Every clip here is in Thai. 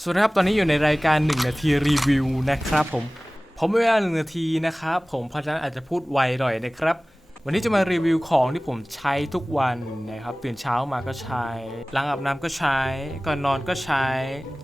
สวัสดีครับ ตอนนี้อยู่ในรายการ 1 นาทีรีวิวนะครับผม ผมไม่เวลา1นาทีนะครับผมเพราะฉะนั้นอาจจะพูดไวหน่อยนะครับ วันนี้จะมารีวิวของที่ผมใช้ทุกวันนะครับ ตื่นเช้ามาก็ใช้ล้างอาบน้ำก็ใช้ ก่อนนอนก็ใช้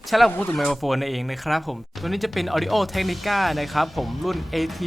ใช้แล้วผมพูดถึงไมโครโฟนนั่นเองนะครับผม ตัวนี้จะเป็น Audio Technica นะครับผมรุ่น AT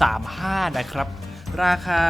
2035นะครับ ราคา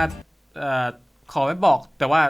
ขอไม่บอกแต่ว่า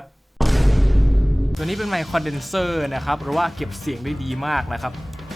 ตัวนี้เป็นไมค์คอนเดนเซอร์นะครับหรือว่าเก็บเสียงได้ดีมากนะครับ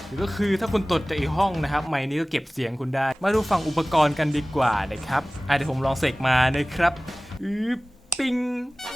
หรือก็คือถ้าคุณตดจากอีกห้องนะครับ ไมค์นี้ก็เก็บเสียงคุณได้ มาดูฝั่งอุปกรณ์กันดีกว่านะครับอะเดี๋ยวผมลองเสกมานะครับอือปิง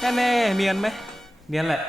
แน่แน่เนียนไหมเนียนแหละ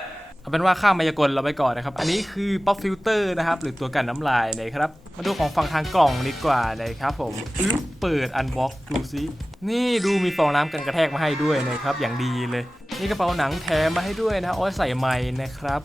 เอาเป็นว่าข้ามมายากลเราไปก่อนนะครับ อันนี้คือป๊อปฟิลเตอร์นะครับ หรือตัวกันน้ำลายนะครับ มาดูของฝั่งทางกล่องดีกว่านะครับผมอึ๊บเปิดอันบ็อกดูซิ นี่ดูมีฟองน้ำกันกระแทกมาให้ด้วยนะครับ อย่างดีเลย นี่กระเป๋าหนังแถมมาให้ด้วยนะเอาไว้ใส่ไม้นะครับ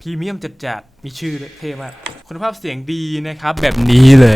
พรีเมียมจัดๆมีชื่อเท่มากคุณภาพเสียงดีนะครับแบบนี้เลย